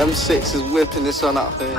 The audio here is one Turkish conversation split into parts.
M6 is whipping this one out here.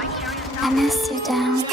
I miss you down.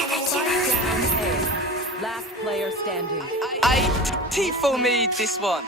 Last player standing. I Tifo made this one.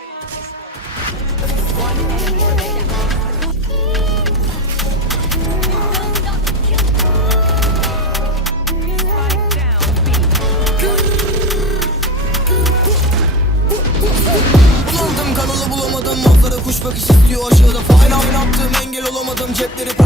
Bulandım kanalı bulamadım Manzara kuş bakış istiyor aşağıda Fine aynı yaptım engel olamadım Cepleri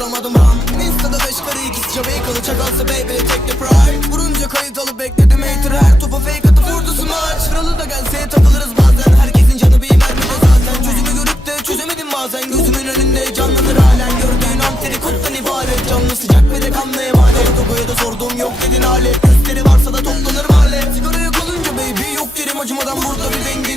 duramadım ram Insta'da beş karı ikisi Jamaicalı çakalsa baby take the pride. Vurunca kayıt alıp bekledim hater her topa fake atıp vurdu smaç. Kralı da gelse takılırız bazen. Herkesin canı bir mermide zaten. Çözümü görüp de çözemedim bazen. Gözümün önünde canlanır halen. Gördüğün antrikottan ibaret. Canlı sıcak ve de kanlı emanet. Togoya da sordum yok dedin alet. Gösteri varsa da toplanır mahalle. Sigaraya kalınca baby yok derim. Acımadan burada bir dengin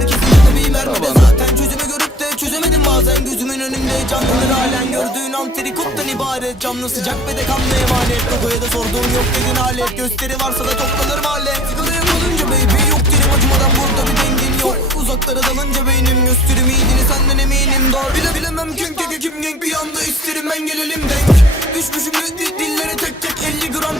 herkesin yanı bir mermide zaten Çözümü görüp de çözemedim bazen. Gözümün önünde canlanır halen. Gördüğün antrikottan ibaret. Canlı sıcak ve de kanlı emanet. Logoya da sorduğum yok dedin alet. Gösteri varsa da toplanır mahalle. Sigaraya kalınca baby yok derim acımadan burada bir dengin yok. Uzaklara dalınca beynim gösterim iyiliğini senden eminim. Dar Bile bilemem kim keke kim genk bir anda isterim. Ben gelelim denk. Düşmüşüm dillere tek tek 50 gram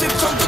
tek çantada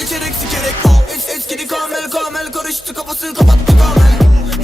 geçerek sikerek. Es Eskidi kamel kamel. Karıştı kafası kapattı kamel.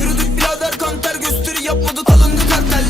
Yürüdük birader kanter gösteri yapmadık alındı kartel.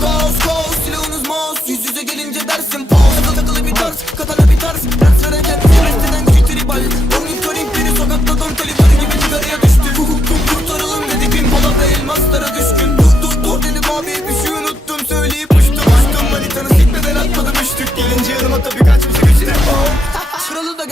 Kaos kaos silahınız mouse Yüz yüze gelince dersin pause Takı takılı bir tarz katana bir tarz. Ders veren kendisi resteden gücü tribal Monitoring beni sokakta don telifleri gibi sigaraya düştü. Kum kurtaralım dedik bin ve elmaslara düşkün. Dur dur dur dedim abi bir şey unuttum. Söyleyip uçtum uçtum. Manitanı sikmeden atmadım üçtük Gelince yanıma Kralı da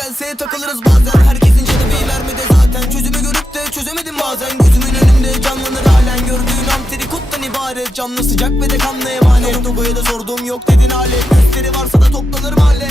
gelse takılırız bazen Herkesin canı bir mermide zaten Çözümü görüp de çözemedim bazen. Gözümün önünde canlanır halen. Gördüğün antrikottan ibaret. Canlı sıcak ve de kanlı emanet. Togoya da sordum yok dedin alet Gösteri varsa da toplanır mahalle.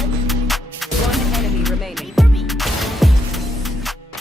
One enemy remaining.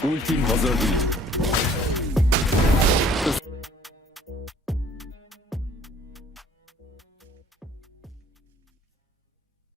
Ultim hazır değil.